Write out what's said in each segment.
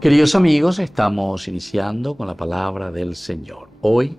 Queridos amigos, estamos iniciando con la palabra del Señor. Hoy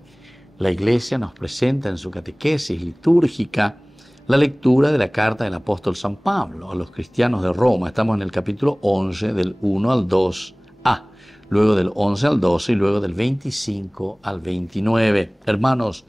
la Iglesia nos presenta en su catequesis litúrgica la lectura de la carta del apóstol San Pablo a los cristianos de Roma. Estamos en el capítulo 11 del 1 al 2a, luego del 11 al 12 y luego del 25 al 29. Hermanos,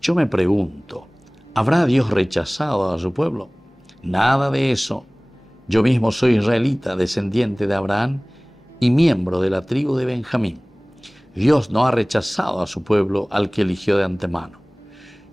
yo me pregunto, ¿habrá Dios rechazado a su pueblo? Nada de eso. Yo mismo soy israelita, descendiente de Abraham y miembro de la tribu de Benjamín. Dios no ha rechazado a su pueblo al que eligió de antemano.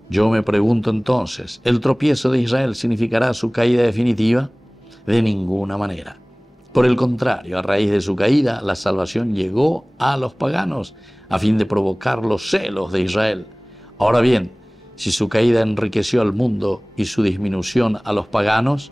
Yo me pregunto entonces, ¿el tropiezo de Israel significará su caída definitiva? De ninguna manera. Por el contrario, a raíz de su caída, la salvación llegó a los paganos a fin de provocar los celos de Israel. Ahora bien, si su caída enriqueció al mundo y su disminución a los paganos,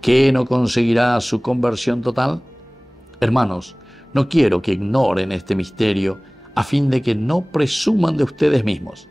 ¿qué no conseguirá su conversión total? Hermanos, no quiero que ignoren este misterio a fin de que no presuman de ustedes mismos.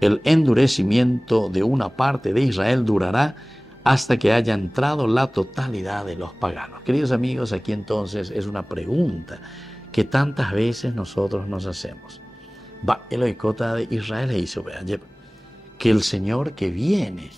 El endurecimiento de una parte de Israel durará hasta que haya entrado la totalidad de los paganos. Queridos amigos, aquí entonces es una pregunta que tantas veces nosotros nos hacemos. Va el oicota de Israel hizo, que el Señor que viene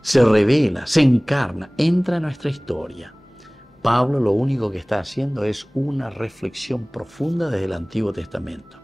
se revela, se encarna, entra en nuestra historia Pablo lo único que está haciendo es una reflexión profunda desde el Antiguo Testamento.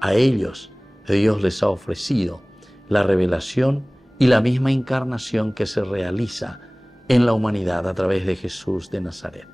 A ellos Dios les ha ofrecido la revelación y la misma encarnación que se realiza en la humanidad a través de Jesús de Nazaret.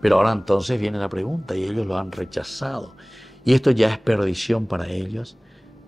Pero ahora entonces viene la pregunta y ellos lo han rechazado. Y esto ya es perdición para ellos.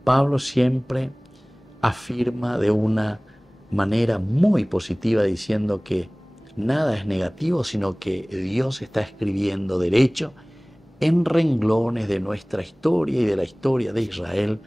Pablo siempre afirma de una manera muy positiva diciendo que nada es negativo, sino que Dios está escribiendo derecho en renglones de nuestra historia y de la historia de Israel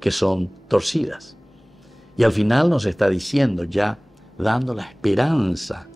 que son torcidas. Y al final nos está diciendo ya, dando la esperanza,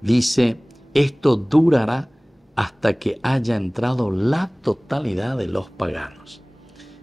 dice, esto durará hasta que haya entrado la totalidad de los paganos.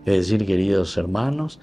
Es decir, queridos hermanos,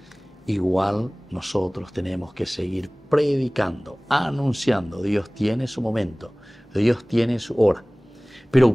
igual nosotros tenemos que seguir predicando, anunciando. Dios tiene su momento, Dios tiene su hora. Pero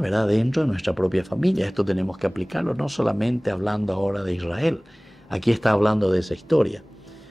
¿verdad? Dentro de nuestra propia familia. Esto tenemos que aplicarlo, no solamente hablando ahora de Israel. Aquí está hablando de esa historia.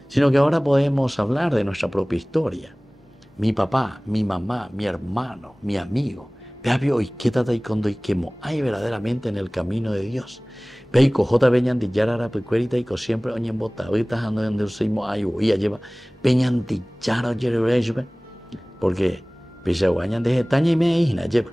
Sino que ahora podemos hablar de nuestra propia historia. Mi papá, mi mamá, mi hermano, mi amigo. Vea, y quédate cuando y quemo. Hay verdaderamente en el camino de Dios. Peiko jota beñan di yarara pecuerita y siempre oñen bota ahorita ando en el seimo ay uia lleva peñan di yara jerebe porque pese guañan de taña y me lleva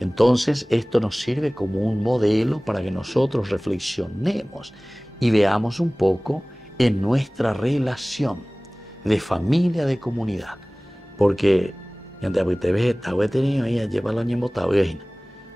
entonces esto nos sirve como un modelo para que nosotros reflexionemos y veamos un poco en nuestra relación de familia, de comunidad. Porque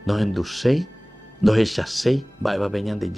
nos enducéis nos echacéis, de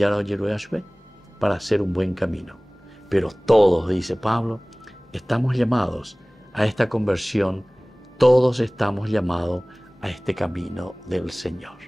para hacer un buen camino. Pero todos, dice Pablo, estamos llamados a esta conversión, todos estamos llamados a este camino del Señor.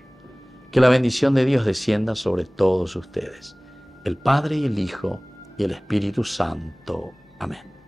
Que la bendición de Dios descienda sobre todos ustedes, el Padre y el Hijo y el Espíritu Santo. Amén.